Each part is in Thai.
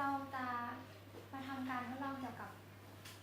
เราจะมาทำการทดลองเกี่ยวกับ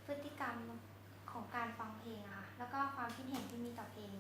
พฤติกรรมของการฟังเพลงอะค่ะ แล้วก็ความคิดเห็นที่มีต่อเพลง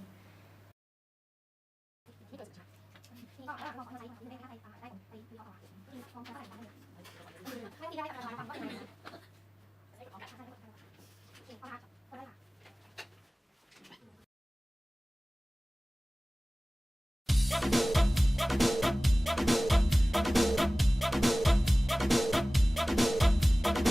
กิ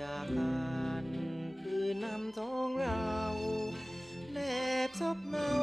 จากกัน คือนำท้องเราแนบซบเนา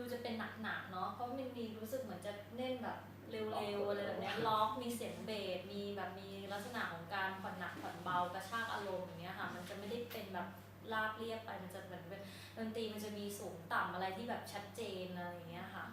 ดูจะเป็นหนักๆเนาะเพราะมันมีรู้สึกเหมือนจะเล่นแบบเร็วๆอะไรแบบเนี้ยล็อกมีเสียงเบสมีแบบมีลักษณะของการผ่อนหนักผ่อนเบากระชากอารมณ์อย่างเงี้ยค่ะ มันจะไม่ได้เป็นแบบราบเรียบไปมันจะเหมือนเป็นดนตรีมันจะมีสูงต่ำอะไรที่แบบชัดเจนอะไรอย่างเงี้ยค่ะ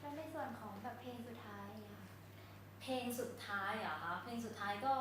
แล้วในส่วนของแบบเพลงสุดท้ายเนี่ยค่ะเพลงสุดท้ายเหรอะคะเพลงสุดท้ายก็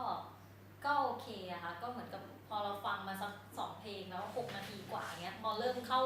ก็โอเคอะค่ะก็เหมือนกับพอเราฟังมาสักสองเพลงแล้วหกนาทีกว่าเงี้ยพอเริ่มเข้า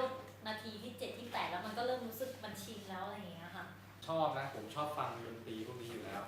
นาทีที่เจ็ดที่แปดแล้วมันก็เริ่มรู้สึกมันชินแล้วอะไรอย่างเงี้ยค่ะ ชอบนะผมชอบฟังดนตรีพวกนี้อยู่แล้ว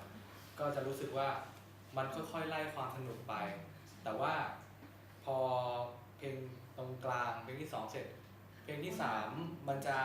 ก็จะรู้สึกว่ามันค่อยๆไล่ความสนุกไป แต่ว่าพอเพลงตรงกลางเพลงที่สองเสร็จ เพลงที่สามมันจะ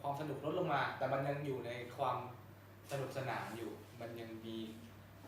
ความสนุกลดลงมา แต่มันยังอยู่ในความสนุกสนานอยู่ มันยังมี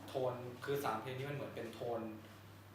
โทนคือสามเพลงนี้มันเหมือนเป็นโทน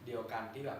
เดียวกันที่แบบ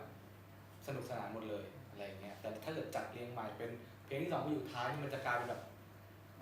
สนุกสนานหมดเลยอะไรเงี้ยแต่ถ้าเกิดจัดเรียงใหม่เป็น ลงที่สองไปอยู่ท้ายมันจะกลายเป็นแบบ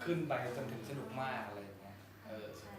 ขึ้นไปจนถึงสนุกมากอะไรอย่างเงี้ย เออ ใช่